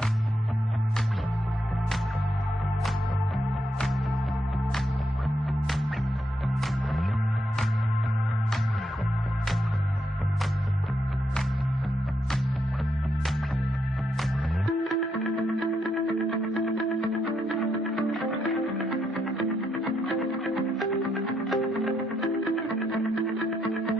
あ!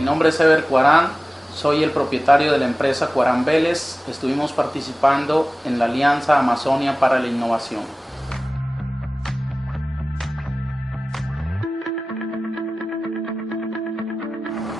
Mi nombre es Ever Cuarán, soy el propietario de la empresa Cuarán Vélez. Estuvimos participando en la Alianza Amazonia para la Innovación.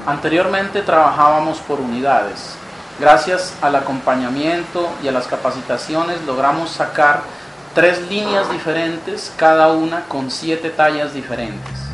Anteriormente trabajábamos por unidades. Gracias al acompañamiento y a las capacitaciones logramos sacar tres líneas diferentes, cada una con siete tallas diferentes.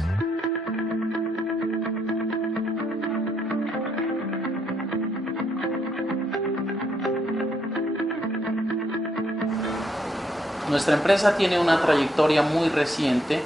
Nuestra empresa tiene una trayectoria muy reciente,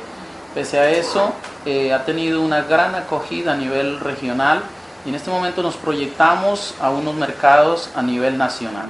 pese a eso eh, ha tenido una gran acogida a nivel regional y en este momento nos proyectamos a unos mercados a nivel nacional.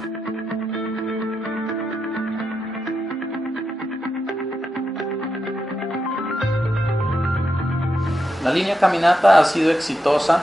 La línea caminata ha sido exitosa,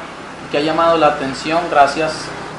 que ha llamado la atención gracias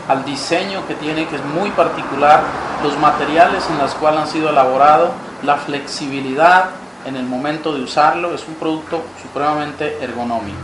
al diseño que tiene, que es muy particular, los materiales en los cuales han sido elaborados, la flexibilidad en el momento de usarlo, es un producto supremamente ergonómico.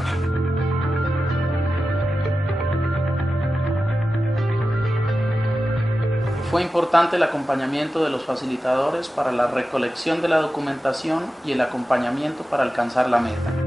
Fue importante el acompañamiento de los facilitadores para la recolección de la documentación y el acompañamiento para alcanzar la meta.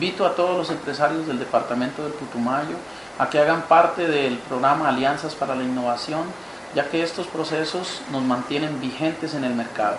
Invito a todos los empresarios del departamento del Putumayo a que hagan parte del programa Alianzas para la Innovación, ya que estos procesos nos mantienen vigentes en el mercado.